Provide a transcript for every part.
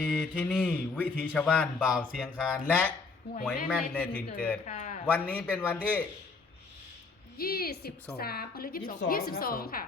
ดีที่นี่วิถีชาวบ้านบ่าวเสียงคานและหวยแม่นในถิ่นเกิดค่ะวันนี้เป็นวันที่ ยี่สิบสามหรือยี่สิบสอง22ยี่สิบสองค่ะ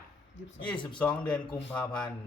22 เดือนกุมภาพันธ์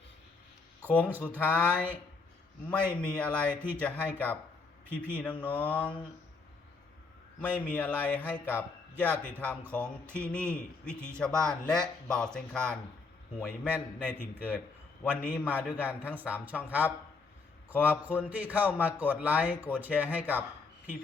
2567 โค้งสุดท้ายไม่มีอะไรที่จะให้กับพี่ๆน้องๆ ไม่มีอะไรให้กับญาติธรรมของที่นี่วิถีชาวบ้านและบ่าวเซงคานหวยแม่นในถิ่นเกิด วันนี้มาด้วยกันทั้ง 3 ช่องครับ ขอบคุณที่เข้ามากดไลค์กดแชร์ให้กับ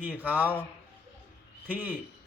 พี่ๆเขาที่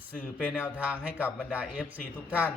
สื่อเป็นแนวทางให้กับบรรดา FC ทุกท่าน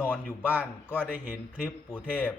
นอนอยู่บ้านก็ได้เห็นคลิปปู่เทพ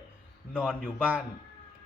นอนอยู่บ้าน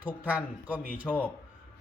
ทุกท่านก็มีโชค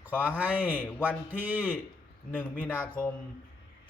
ขอให้วันที่ 1 มีนาคม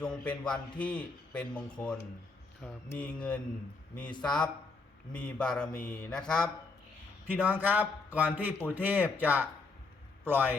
จงเป็นวันที่เป็นมงคลครับมีเงิน มีทรัพย์ มีบารมีนะครับ พี่น้องครับก่อนที่ปู่เทพจะปล่อย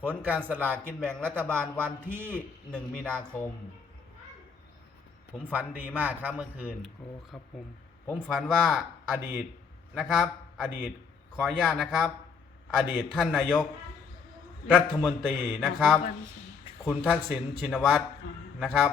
ผลการสลากกินแบ่งรัฐบาลวันที่1มีนาคม ผมฝันดีมากครับเมื่อคืน โอ้ครับผม ผมฝันว่าอดีตนะครับ อดีตขออนุญาตนะครับ อดีตท่านนายกรัฐมนตรีนะครับ คุณทักษิณชินวัตรนะครับ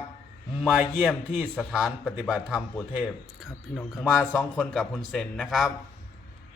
มาเยี่ยมที่สถานปฏิบัติธรรมปู่เทพ ครับพี่น้องครับ มาสองคนกับคุณเซนนะครับ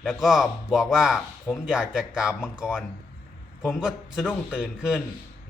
แล้วก็บอกว่าผมอยากจะกราบมังกร ผมก็สะดุ้งตื่นขึ้น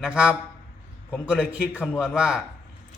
นะครับ ผมก็เลยคิดคำนวณว่า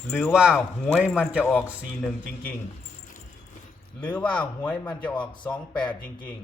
หรือว่าหวยมันจะออก 41 จริง ๆ หรือว่าหวยมันจะออก 28 จริง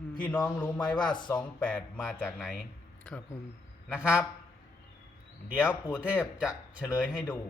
อืมๆพี่น้องรู้ไหมว่า 28 มาจากไหน ครับผม นะครับ เดี๋ยวปู่เทพจะเฉลยให้ดู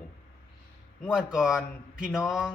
งวดก่อนพี่น้อง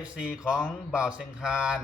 FC ของบ่าวเซงคาร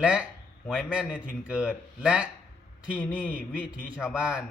และ หวยแม่นในถิ่นเกิด และที่นี่วิถีชาวบ้าน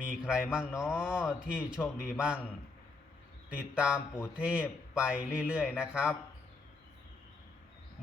มีใครมั่งเนาะที่โชคดีบ้างติดตามปู่เทพไปเรื่อย ๆ นะครับ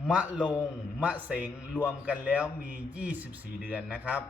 มะลง มะเสงรวมกันแล้วมี 24 เดือนนะครับ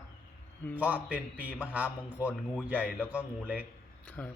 อืมเพราะเป็นปีมหามงคลงูใหญ่แล้วก็งูเล็ก ครับ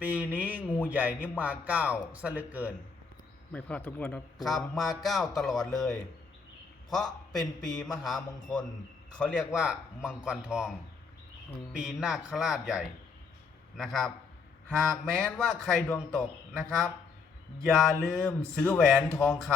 ปีนี้งูใหญ่นี่มาเก้าซะเหลือเกิน ไม่พลาดทุกวันครับปู่ครับมาเก้าตลอดเลย เพราะเป็นปีมหามงคล เขาเรียกว่ามังกรทอง อืมปีนาคราชใหญ่นะครับ หากแม้นว่าใครดวงตกนะครับ อย่าลืมซื้อแหวนทองค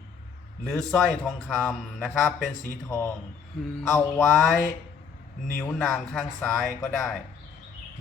ำหรือสร้อยทองคำนะครับ เป็นสีทอง มเอาไว้นิ้วนางข้างซ้ายก็ได้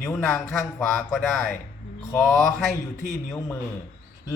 นิ้วนางข้างขวาก็ได้อืมขอให้อยู่ที่นิ้วมือ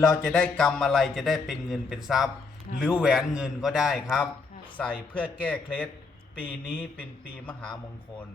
เราจะได้กำอะไรจะได้เป็นเงินเป็นทรัพย์ค่ะ หรือแหวนเงินก็ได้ครับค่ะใส่เพื่อแก้เคล็ดปีนี้เป็นปีมหามงคล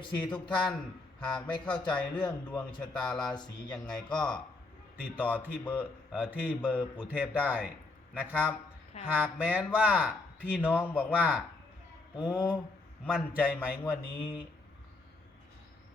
FC ทุกท่านหากไม่เข้าใจเรื่องดวงชะตาราศียังไงก็ติดต่อที่เบอร์เออที่เบอร์ปู่เทพได้นะครับค่ะหากแม้นว่าพี่น้องบอกว่าปู่มั่นใจไหมงวดนี้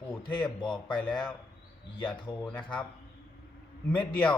ปู่เทพบอกไปแล้ว อย่าโทรนะครับ เม็ดเดียว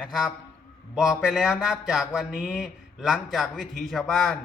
นะครับ บอกไปแล้วนับจากวันนี้หลังจากวิถีชาวบ้าน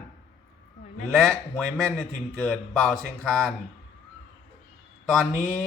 หวยแม่นและหวยแม่นในถิ่นเกิดบ่าวเชียงคานตอนนี้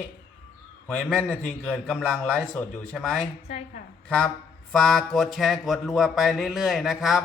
หวยแม่นในถิ่นเกิดกำลังไลฟ์สดอยู่ใช่ไหมใช่ค่ะครับฝากกดแชร์กดรัวไปเรื่อยๆนะครับ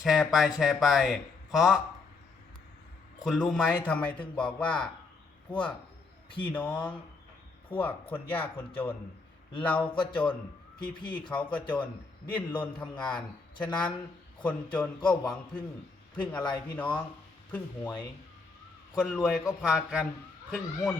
แชร์ไปแชร์ไป เพราะคุณรู้ไหมทำไมถึงบอกว่า พวกพี่น้อง พวกคนยากคนจน เราก็จน พี่ๆเขาก็จนดิ้นรนทำงาน ฉะนั้นคนจนก็หวังพึ่งพึ่งอะไรพี่น้อง พึ่งหวย คนรวยก็พากันพึ่งหุ้น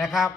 นะครับ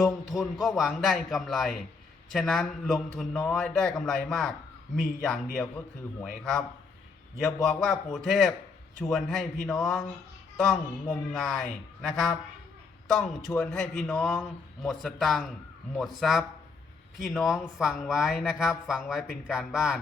ลงทุนก็หวังได้กำไร ฉะนั้นลงทุนน้อยได้กำไรมาก มีอย่างเดียวก็คือหวยครับ อย่าบอกว่าปู่เทพชวนให้พี่น้องต้องงมงายนะครับ ต้องชวนให้พี่น้องหมดสตังค์หมดทรัพย์ พี่น้องฟังไว้นะครับ ฟังไว้เป็นการบ้าน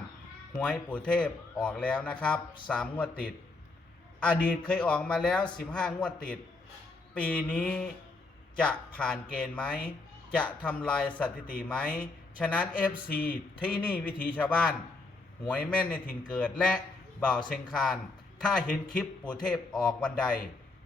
หวยปู่เทพออกแล้วนะครับสามงวดติด อดีตเคยออกมาแล้ว15งวดติด ปีนี้จะผ่านเกณฑ์ไหม จะทำลายสถิติไหม ฉะนั้น FC ที่นี่วิถีชาวบ้าน หวยแม่นในถิ่นเกิดและบ่าวเซงคาน ถ้าเห็นคลิปปู่เทพออกวันใด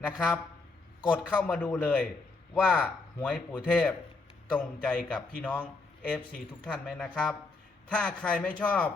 นะครับ กดเข้ามาดูเลยว่าหวยปู่เทพตรงใจกับพี่น้อง FC ทุกท่านไหมนะครับ ถ้าใครไม่ชอบ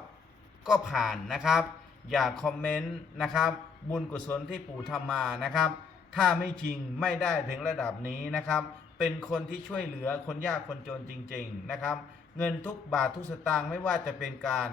ก็ผ่านนะครับ อย่าคอมเมนต์นะครับ บุญกุศลที่ปู่ทำมานะครับ ถ้าไม่จริงไม่ได้ถึงระดับนี้นะครับ เป็นคนที่ช่วยเหลือคนยากคนจนจริง ๆนะครับ เงินทุกบาททุกสตางค์ไม่ว่าจะเป็นการ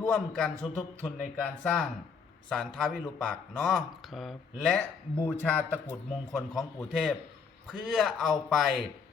ร่วมกันสมทบทุนในการสร้างสารท้าวิรูปักษ์เนาะครับ และบูชาตะกรุดมงคลของปู่เทพ เพื่อเอาไป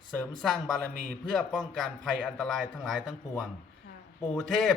เสริมสร้างบารมีเพื่อป้องกันภัยอันตรายทั้งหลายทั้งปวง ค่ะปู่เทพ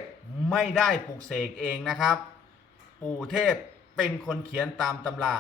ไม่ได้ปลูกเสกเองนะครับ ปู่เทพเป็นคนเขียนตามตำรา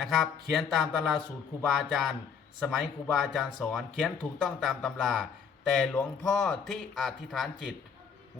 นะครับ เขียนตามตำราสูตรครูบาอาจารย์ สมัยครูบาอาจารย์สอน เขียนถูกต้องตามตำรา แต่หลวงพ่อที่อธิษฐานจิต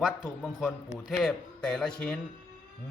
วัตถุมงคลปู่เทพ แต่ละชิ้น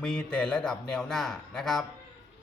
มีแต่ระดับแนวหน้านะครับ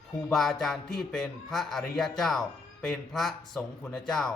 ครูบาอาจารย์ที่เป็นพระอริยเจ้า เป็นพระสงฆ์คุณเจ้า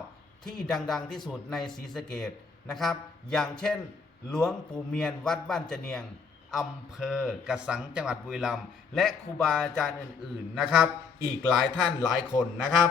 ที่ดังๆที่สุดในศรีสะเกดนะครับ อย่างเช่นหลวงปู่เมียนวัดบ้านจะเนียงอำเภอกระสังจังหวัดบุรีรัมย์และครูบาอาจารย์อื่นๆนะครับ อีกหลายท่านหลายคนนะครับ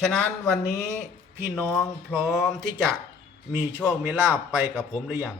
ฉะนั้นวันนี้พี่น้องพร้อมที่จะมีโชคมีลาบไปกับผมหรือยัง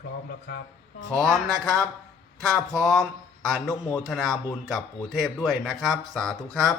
พร้อมแล้วครับ พร้อมนะครับ ถ้าพร้อมอนุโมทนาบุญกับปู่เทพด้วยนะครับ สาธุครับ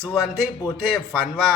สาธุสาธุส่วนที่ปู่เทพฝันว่า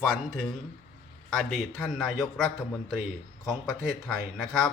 ฝันถึงอดีตท่านนายกรัฐมนตรีของประเทศไทยนะครับ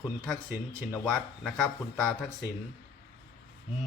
คุณทักษิณชินวัตรนะครับ คุณตาทักษิณ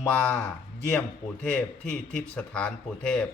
มาเยี่ยมปู่เทพที่ทิพย์สถานปู่เทพ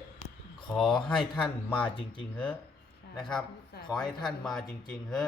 ขอให้ท่านมาจริง ๆเฮ้นะครับ ขอให้ท่านมาจริง ๆเฮ้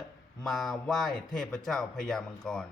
มาไหว้เทพเจ้าพญามังกร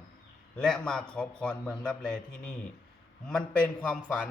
และมาขอพรเมืองรับแลที่นี่ มันเป็นความฝัน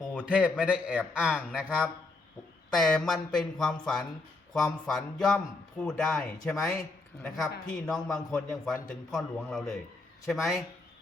ปู่เทพไม่ได้แอบอ้างนะครับ แต่มันเป็นความฝันความฝันย่อมพูดได้ใช่ไหมนะครับ พี่น้องบางคนยังฝันถึงพ่อหลวงเราเลย ใช่ไหม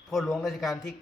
พ่อหลวงรัชกาลที่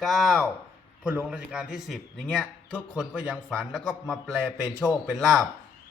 9พ่อหลวงรัชกาลที่ 10 อย่างเงี้ยทุกคนก็ยังฝันแล้วก็มาแปลเป็นโชคเป็นลาบ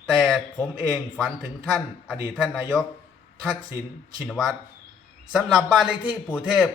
แต่ผมเองฝันถึงท่านอดีตท่านนายก ทักษิณชินวัตรสำหรับบ้านเลขที่ปู่เทพ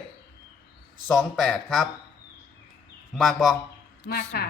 28 ครับ มากบอมากค่ะ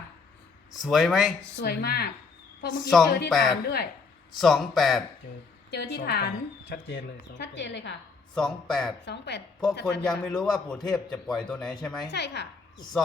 สวยไหม สวยมากเพราะเมื่อกี้สองเจอที่แปดฐานด้วย28เจอเจอที่ฐาน ชัดเจนเลยสองชัดเจนเลยค่ะ28สองแปดพวกคนยังไม่รู้ว่าปู่เทพจะปล่อยตัวไหนใช่ไหมใช่ค่ะ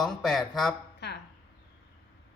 28ครับ ค่ะ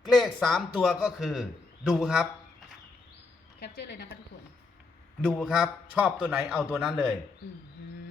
เลข3ตัวก็คือ ดูครับ แคปเจอร์เลยนะคะทุกคนดูครับ ชอบตัวไหนเอาตัวนั้นเลย อื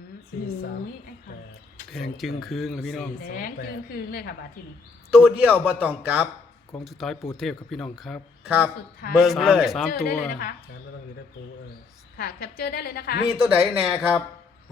มสี่สามโอ้ยไอ้แปค่ะดแดงจึงคืงเลยพี่น้องสี่แดงคืนคืนเลยค่ะบาทที่นี่ตัวเดียวบ่ต้องกลับ ของสุดท้ายปู่เทพกับพี่น้องครับ ครับ สุดท้ายเบิ่งเลยแคปเจอร์ได้เลยนะคะงั้นไม่ต้องอยู่ได้ปูเออค่ะแคปเจอร์ได้เลยนะคะมีตัวไหนแน่ครับ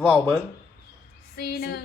เว่าวเบิ้งสี่หนึ่ง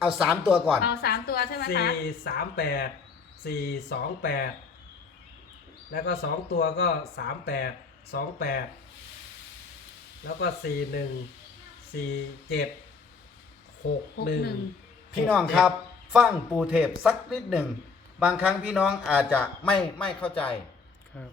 เอา3ตัวก่อน เอาสามตัวใช่ไหมคะสี่สามแปดสี่สองแปดแล้วก็สองตัวก็สามแปดสองแปดแล้วก็สี่หนึ่งสี่เจ็ดหกหกหนึ่ง หนึ่ง พี่น้องครับ ฟังปูเทพสักนิดหนึ่ง บางครั้งพี่น้องอาจจะไม่ไม่เข้าใจครับ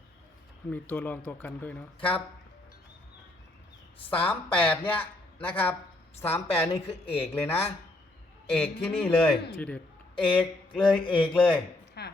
มีตัวรองตัวกันด้วยเนาะครับ38เนี่ยนะครับ38นี่คือเอกเลยนะ เอกที่นี่เลย ที่เด็ดเอกเลยเอกเลย ค่ะ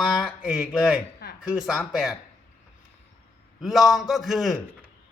มาเอกเลย ค่ะ คือ38ลองก็คือ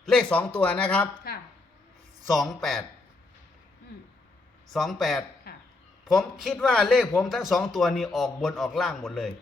เลข2ตัวนะครับค่ะ28อืม28ค่ะ ผมคิดว่าเลขผมทั้ง2ตัวนี้ออกบนออกล่างหมดเลย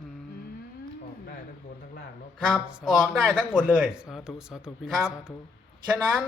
อือืมมออกได้ทั้งบนทั้งล่างเนาะครับ ออกได้ทั้งหมดเลย สาธุสาธุพี่คน้รัองบสาธุฉะนั้น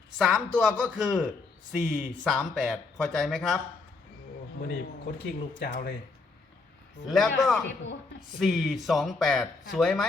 3ตัวก็คือ4 3 8พอใจไหมครับ โอ้มือนี่โคตรคิงลูกจาวเลยแล้วก็ ยอดเลยปู4 2 8สวยไหม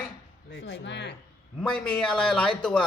เลขสวยมาก ไม่มีอะไรหลายตัว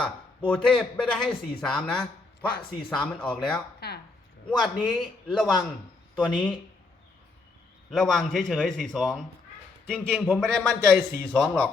ปู่เทพไม่ได้ให้4 3นะ เพราะ4 3มันออกแล้ว ค่ะ งวดนี้ระวัง ตัวนี้ ระวังเฉยๆ4 2จริง ๆ ผมไม่ได้มั่นใจ4 2หรอก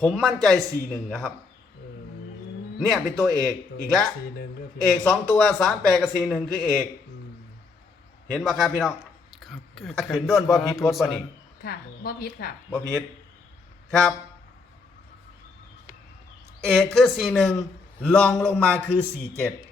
ผมมั่นใจ4 1นะครับเออเนี่ยเป็นตัวเอกตัวอีกแล้วสี่หนึ่งด้วยพี่เอก2ตัว3 8กับ4 1คือเอกอืมเห็นปะครับพี่น้องครับอะขึ้นด้วนบ่ผิดกฎบ่นี่ค่ะบ่พิษค่ะบ่ผิดครับ เอกคือ41ลองลงมาคือ47ค่ะ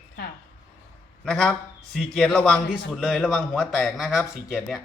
นะครับ47ระวังที่สุดเลยระวังหัวแตกนะครับ47เนี่ย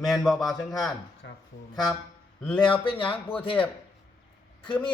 แมนบอบาวเชิงข้านครับผมครับ แล้วเป็นอย่างปูเทพ คือมี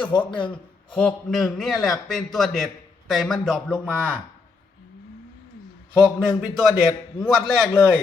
61 61เนี่ยแหละเป็นตัวเด็ด แต่มันดรอปลงมา61เป็นตัวเด็ด งวดแรกเลย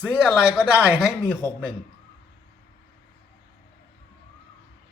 ซื้ออะไรก็ได้ให้มี61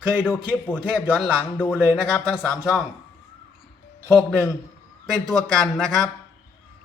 เคยดูคลิปปู่เทพย้อนหลังดูเลยนะครับ ทั้ง3ช่อง 61 เป็นตัวกันนะครับ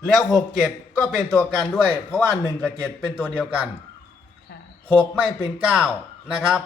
แล้ว 67 ก็เป็นตัวกันด้วย เพราะว่า 1 กับ 7 เป็นตัวเดียวกัน ค่ะ6 ไม่เป็น 9 นะครับ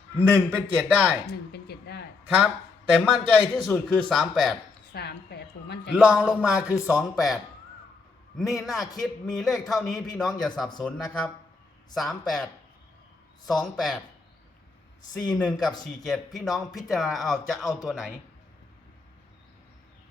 1 เป็น 7 ได้หนึ่งเป็นเจ็ดได้ครับ แต่มั่นใจที่สุดคือ 38 สามแปดปู่มั่นใจลองลงมาคือ 28 นี่น่าคิดมีเลขเท่านี้พี่น้องอย่าสับสนนะครับ 38 28 41 กับ 47 พี่น้องพิจารณาเอาจะเอาตัวไหน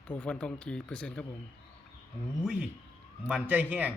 ปูฟันทองกี่เปอร์เซ็นต์ครับผมอุ้ยมันใจแห้ง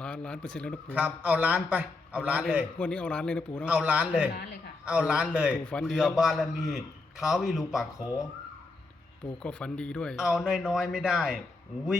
ล้านล้านเปอร์เซ็นต์แล้วนะปูครับ เอาล้านไป เอาล้านเลยพวกนี้เอาล้านเลยนะปูเนาะเอาล้านเลย ร้านเลยค่ะ เอาล้านเลยโอ้ฝันดีเพื่อบารมีท้าววิรูปักโข ปูก็ฝันดีด้วยเอาน้อยๆไม่ได้อุ้ย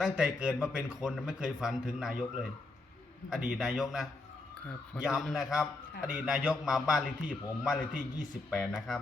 ตั้งแต่เกิดมาเป็นคนไม่เคยฝันถึงนายกเลย อดีตนายกนะ ครับฝันดีย้ำนะครับ ค่ะ อดีตนายกมาบ้านเลขที่ผมบ้านเลขที่ 28 นะครับ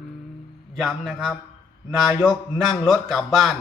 อืมย้ำนะครับ นายกนั่งรถกลับบ้าน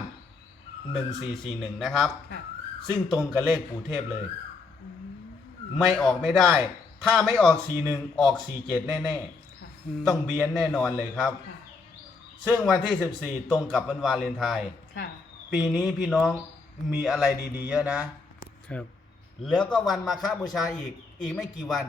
1441 นะครับ ค่ะซึ่งตรงกับเลขปู่เทพเลย อืมไม่ออกไม่ได้ ถ้าไม่ออก 41 ออก 47 แน่ ค่ะมๆ ต้องเบียนแน่นอนเลยครับ ค่ะซึ่งวันที่ 14 ตรงกับวันวาเลนไทน์ค่ะปีนี้พี่น้องมีอะไรดีๆ เยอะนะ ครับ แล้วก็วันมาฆบูชาอีกอีกไม่กี่วัน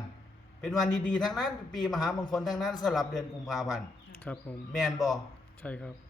เป็นวันดีๆ ทั้งนั้นเป็นปีมหามงคลทั้งนั้นสลับเดือนกุมภาพันธ์ครับผม แมนบอใช่ครับเ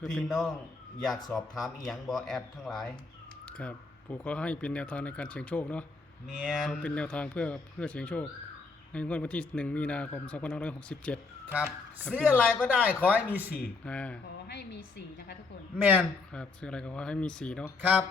พื่อพี่เป็นน้องอยากสอบถามอีหยังบอแอดทั้งหลาย ครับปูก็ให้เป็นแนวทางในการเสี่ยงโชคเนาะเมียนเอาเป็นแนวทางเพื่อเพื่อเสี่ยงโชค ในงวดวันที่1มีนาคม2567ครับ ซื้ออะไรก็ได้ขอให้มีสี่อ่าขอให้มีสี่นะคะทุกคนแมนครับซื้ออะไรก็ว่าให้มีสีเนาะครับ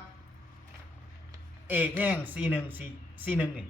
เอกแห้งสี่หนึ่งสี่สี่หนึ่งนี่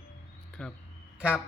ครับ ครับ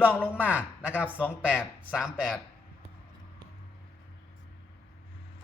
ลองลงมานะครับสองแปดสามแปด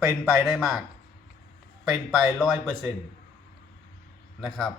เป็นไปได้มาก เป็นไปร้อยเปอร์เซ็นต์นะครับ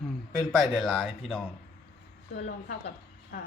อืม เป็นไปได้หลายพี่น้อง ตัวลงเท่ากับอา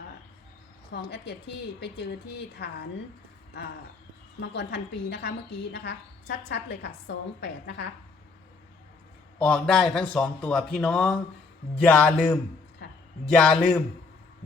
ของแอดเกียที่ไปเจอที่ฐานอ่ามังกรพันปีนะคะเมื่อกี้นะคะ ชัดๆเลยค่ะสองแปดนะคะออกได้ทั้งสองตัวพี่น้อง อย่าลืม ค่ะอย่าลืม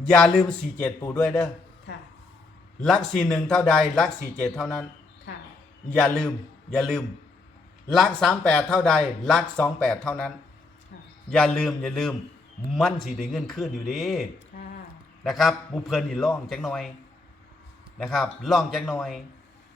อย่าลืมสี่เจ็ดปูด้วยเด้อค่ะ ลักสี่หนึ่งเท่าใดลักสี่เจ็ดเท่านั้นค่ะ อย่าลืม อย่าลืมลักสามแปดเท่าใดลักสองแปดเท่านั้นค่ะอย่าลืมอย่าลืม มันสีได้เงินขึ้นอยู่ดีค่ะนะครับบุเพลินนี่ล่องจักหน่อยนะครับล่องจักหน่อย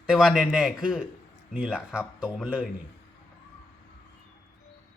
แต่ว่าแน่ๆคือนี่แหละครับ โตมันเลยนี่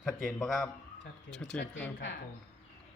ชัดเจนปะครับชัดเจนชัดเจนชัดเจนครัค่ะบผม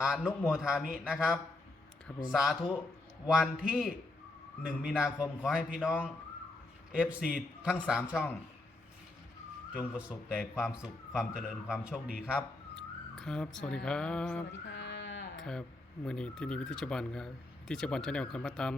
อนุโมทามินะครับครับผมสาธุวันที่หนึ่งมีนาคมขอให้พี่น้อง FC ทั้งสามช่อง จงประสบแต่ความสุขความเจริญความโชคดีครับ ครับ สวัสดีครับ สวัสดีค่ะครับมือนี้ที่นี่วิทิจบันครับวิทิจบันชาแนลกันมาตาม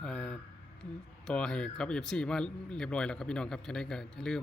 เอ่อต่อให้กับเอฟซีมาเรียบร้อยแล้วครับพี่น้องครับจะได้ก็อย่าลืม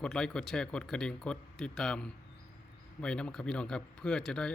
กดไลค์กดแชร์กดกระดิ่งกดติดตามไว้นะครับพี่น้องครับ เพื่อจะได้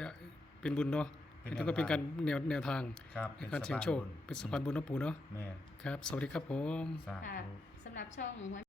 เป็นบุญเนาะ เป็นแล้วก็เป็นแนวทางการแนวแนวทางครับในการเสี่ยงโชคเป็นสะพานบุญเนาะปูเนาะแม่ครับ สวัสดีครับผม สาค่ะธุ สำหรับช่องหัว